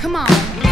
Come on.